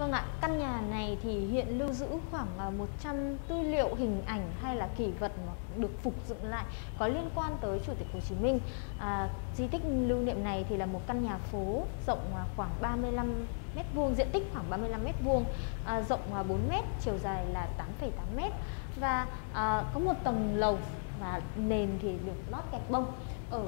Vâng ạ, căn nhà này thì hiện lưu giữ khoảng à, 100 tư liệu hình ảnh hay là kỷ vật mà được phục dựng lại có liên quan tới Chủ tịch Hồ Chí Minh. À, di tích lưu niệm này thì là một căn nhà phố rộng à, khoảng 35 mét vuông, diện tích khoảng 35 mét vuông, à, rộng à, 4 mét, chiều dài là 8,8 mét và à, có một tầng lầu và nền thì được lót gạch bông. Ở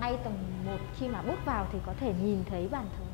ngay tầng 1 khi mà bước vào thì có thể nhìn thấy bàn thờ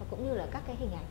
và cũng như là các cái hình ảnh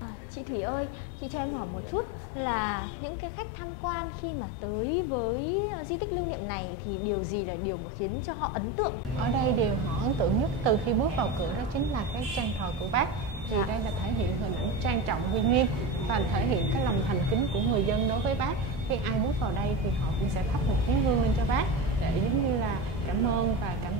À, chị Thủy ơi, chị cho em hỏi một chút là những cái khách tham quan khi mà tới với di tích lưu niệm này thì điều gì là điều mà khiến cho họ ấn tượng? Ở đây điều họ ấn tượng nhất từ khi bước vào cửa đó chính là cái trang thờ của bác thì dạ. đây là thể hiện hình ảnh trang trọng uy nghiêm và thể hiện cái lòng thành kính của người dân đối với bác khi ai bước vào đây thì họ cũng sẽ thắp một nén hương lên cho bác để giống như là cảm ơn và cảm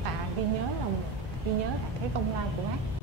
tạ ghi nhớ lòng ghi nhớ lại cái công lao của bác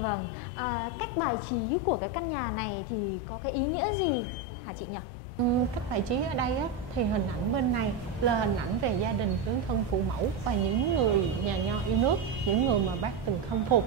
Vâng, à, cách bài trí của cái căn nhà này thì có cái ý nghĩa gì hả chị nhỉ? Ừ, cách bài trí ở đây á, thì hình ảnh bên này là hình ảnh về gia đình tướng thân phụ mẫu và những người nhà nho yêu nước, những người mà bác từng khâm phục.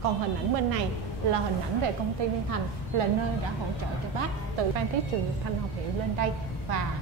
Còn hình ảnh bên này là hình ảnh về công ty Liên Thành là nơi đã hỗ trợ cho bác từ Phan Thiết Trường Thanh Học Hiệu lên đây và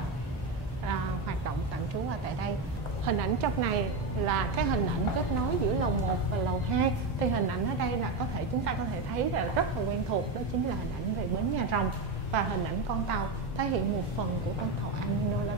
à, hoạt động tạm trú ở tại đây hình ảnh trong này là cái hình ảnh kết nối giữa lầu 1 và lầu 2 thì hình ảnh ở đây là có thể chúng ta có thể thấy là rất là quen thuộc đó chính là hình ảnh về bến nhà rồng và hình ảnh con tàu thể hiện một phần của con tàu Amino La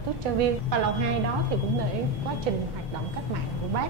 và lầu 2 đó thì cũng để quá trình hoạt động cách mạng của bác.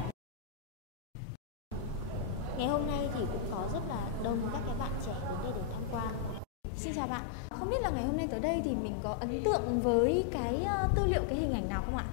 Ngày hôm nay thì cũng có rất là đông các cái bạn trẻ đến đây để tham quan. Xin chào bạn, không biết là ngày hôm nay tới đây thì mình có ấn tượng với cái ờ, tư liệu, cái hình ảnh nào không ạ?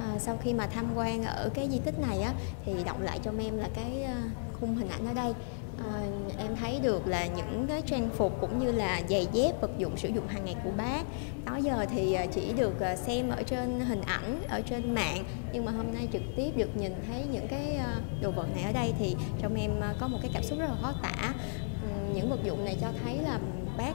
À, sau khi mà tham quan ở cái di tích này á thì động lại cho em là cái ờ, khung hình ảnh ở đây. À, em thấy được là những cái trang phục cũng như là giày dép vật dụng sử dụng hàng ngày của bác. Đó giờ thì chỉ được xem ở trên hình ảnh ở trên mạng. Nhưng mà hôm nay trực tiếp được nhìn thấy những cái đồ vật này ở đây thì trong em có một cái cảm xúc rất là khó tả. Ừ, những vật dụng này cho thấy là bác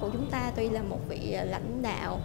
của chúng ta tuy là một vị lãnh đạo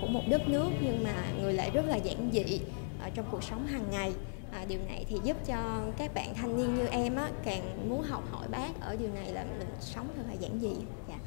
của một đất nước nhưng mà người lại rất là giản dị trong cuộc sống hàng ngày à, điều này thì giúp cho các bạn thanh niên như em á càng muốn học hỏi bác ở điều này là mình sống thật là giản dị dạ.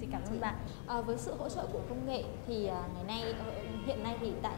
Xin cảm ơn bạn. À, với sự hỗ trợ của công nghệ thì à, ngày nay ờ, hiện nay thì tại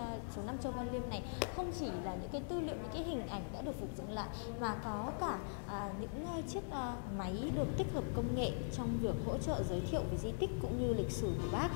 Ờ, số 5 Châu Văn Liêm này không chỉ là những cái tư liệu những cái hình ảnh đã được phục dựng lại mà có cả à, những ờ, chiếc à, máy được tích hợp công nghệ trong việc hỗ trợ giới thiệu về di tích cũng như lịch sử của bác.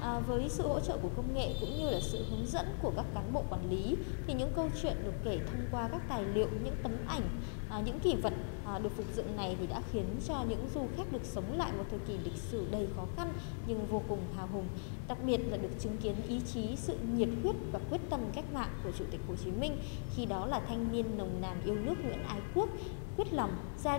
À, với sự hỗ trợ của công nghệ cũng như là sự hướng dẫn của các cán bộ quản lý thì những câu chuyện được kể thông qua các tài liệu, những tấm ảnh, à, những kỷ vật à, được phục dựng này thì đã khiến cho những du khách được sống lại một thời kỳ lịch sử đầy khó khăn nhưng vô cùng hào hùng. Đặc biệt là được chứng kiến ý chí, sự nhiệt huyết và quyết tâm cách mạng của Chủ tịch Hồ Chí Minh khi đó là thanh niên nồng nàn yêu nước Nguyễn Ái Quốc quyết lòng ra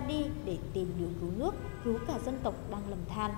đi để tìm đường cứu nước, cứu cả dân tộc đang lầm than.